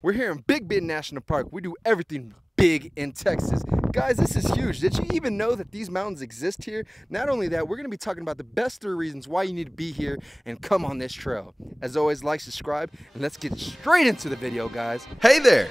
We're here in Big Bend National Park. We do everything big in Texas. Guys, this is huge. Did you even know that these mountains exist here? Not only that, we're gonna be talking about the best three reasons why you need to be here and come on this trail. As always, like, subscribe, and let's get straight into the video, guys. Hey there!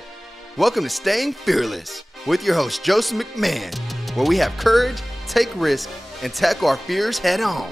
Welcome to Staying Fearless with your host, Joseph McMahon, where we have courage, take risk, and tackle our fears head on.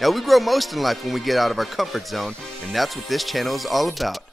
Now, we grow most in life when we get out of our comfort zone, and that's what this channel is all about.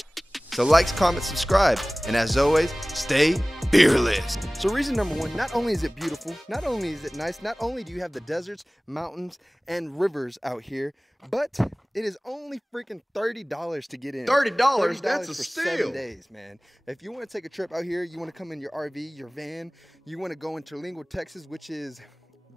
So, likes, comment, subscribe, and as always, stay fearless. So reason number one, not only is it beautiful, not only is it nice, not only do you have the deserts, mountains, and rivers out here, but it is only freaking $30 to get in. $30? That's a for steal. seven days, man. If you want to take a trip out here, you want to come in your RV, your van, you want to go into Terlingua, Texas, which is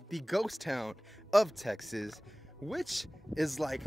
the ghost town of Texas, which is like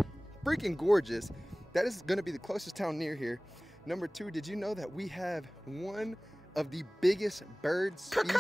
freaking gorgeous. That is going to be the closest town near here. Number two, did you know that we have one of the biggest bird species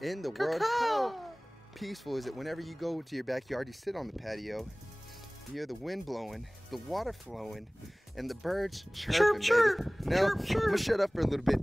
in the world? How peaceful is it whenever you go to your backyard, you sit on the patio, you hear the wind blowing, the water flowing, and the birds chirping. Chirp, baby. chirp, Now, chirp, chirp. gonna shut up for a little bit,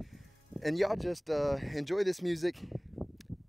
and y'all just uh, enjoy this music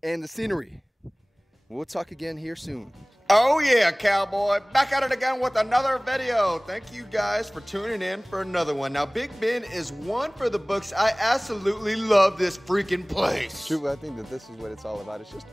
and the scenery. We'll talk again here soon. Oh yeah, cowboy. Back at it again with another video. Thank you guys for tuning in for another one. Now, Big Bend is one for the books. I absolutely love this freaking place. True, I think that this is what it's all about. It's just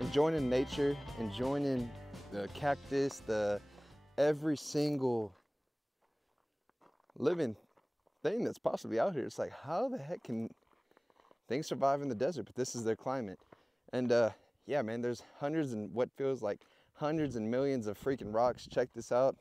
enjoying nature, enjoying the cactus, the every single living thing that's possibly out here. It's like, how the heck can things survive in the desert? But this is their climate. And uh, yeah, man, there's hundreds and what feels like hundreds and millions of freaking rocks. Check this out.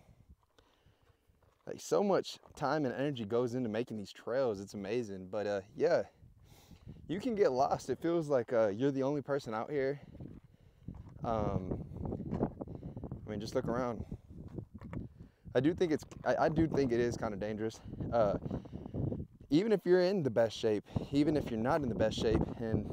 Like so much time and energy goes into making these trails. It's amazing. But uh, yeah, you can get lost. It feels like uh, you're the only person out here. Um, I mean, just look around. I do think it's. I, I do think it is kind of dangerous. Uh, even if you're in the best shape, even if you're not in the best shape, and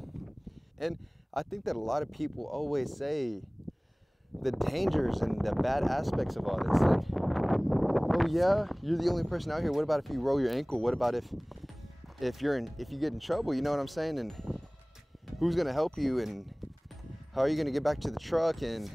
and I think that a lot of people always say the dangers and the bad aspects of all this. Like, oh yeah, you're the only person out here. What about if you roll your ankle? What about if if you're in if you get in trouble? You know what I'm saying? And who's gonna help you? And how are you gonna get back to the truck? And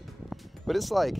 but it's like,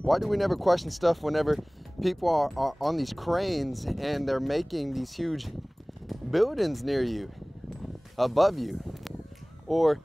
why do we never question stuff whenever people are, are on these cranes and they're making these huge buildings near you, above you, or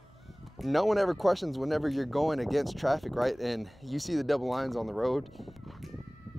no one ever questions whenever you're going against traffic, right? And you see the double lines on the road.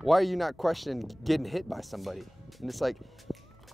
Why are you not questioning getting hit by somebody? And it's like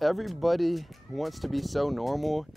everybody wants to be so normal,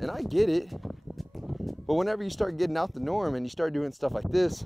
and I get it. But whenever you start getting out the norm and you start doing stuff like this,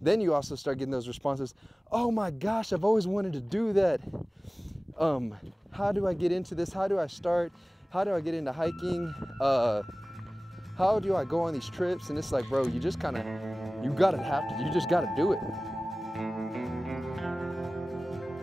then you also start getting those responses. Oh my gosh, I've always wanted to do that. Um, how do I get into this? How do I start? How do I get into hiking? Uh, how do I go on these trips? And it's like, bro, you just kind of, you gotta have to, you just gotta do it.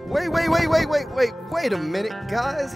Wait, wait, wait, wait, wait, wait, wait a minute, guys.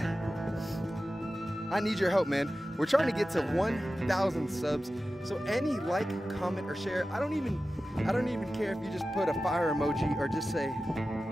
I need your help, man. We're trying to get to 1,000 subs. So any like, comment, or share, I don't even, I don't even care if you just put a fire emoji or just say,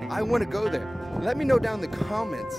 I want to go there. Let me know down in the comments.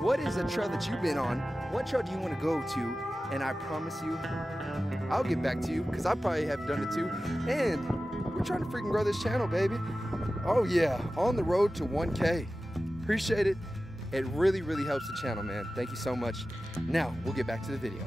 What is a trail that you've been on? What trail do you want to go to? And I promise you, I'll get back to you because I probably have done it too. And we're trying to freaking grow this channel, baby. Oh yeah, on the road to 1K. Appreciate it. It really, really helps the channel, man. Thank you so much. Now, we'll get back to the video.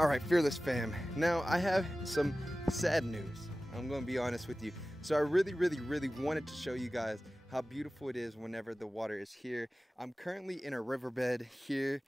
All right, Fearless fam. Now, I have some sad news. I'm to be honest with you. So, I really, really, really wanted to show you guys how beautiful it is whenever the water is here. I'm currently in a riverbed here,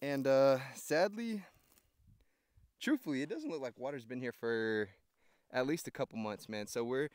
and uh, sadly, truthfully, it doesn't look like water's been here for at least a couple months, man. So, we're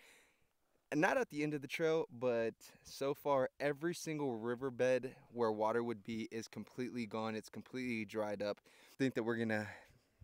not at the end of the trail, but so far every single riverbed where water would be is completely gone. It's completely dried up. think that we're gonna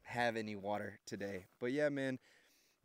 have any water today. But yeah, man,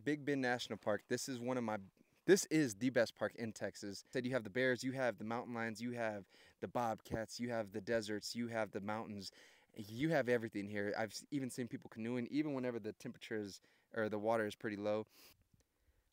Big Bend National Park. This is one of my this is the best park in Texas. Said you have the bears, you have the mountain lions, you have the bobcats, you have the deserts, you have the mountains. You have everything here. I've even seen people canoeing, even whenever the temperatures or the water is pretty low.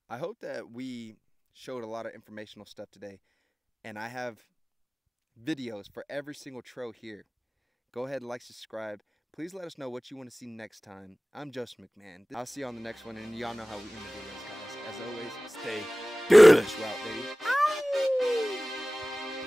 I hope that we showed a lot of informational stuff today. and I have videos for every single trail here. Go ahead and like, subscribe. Please let us know what you want to see next time. I'm Joseph McMahon. I'll see you on the next one, and y'all know how we end the videos. As always, stay fearless route, baby.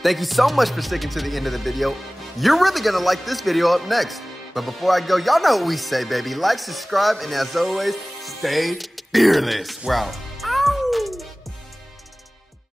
Thank you so much for sticking to the end of the video. You're really gonna like this video up next. But before I go, y'all know what we say, baby. Like, subscribe, and as always, stay fearless. Wow.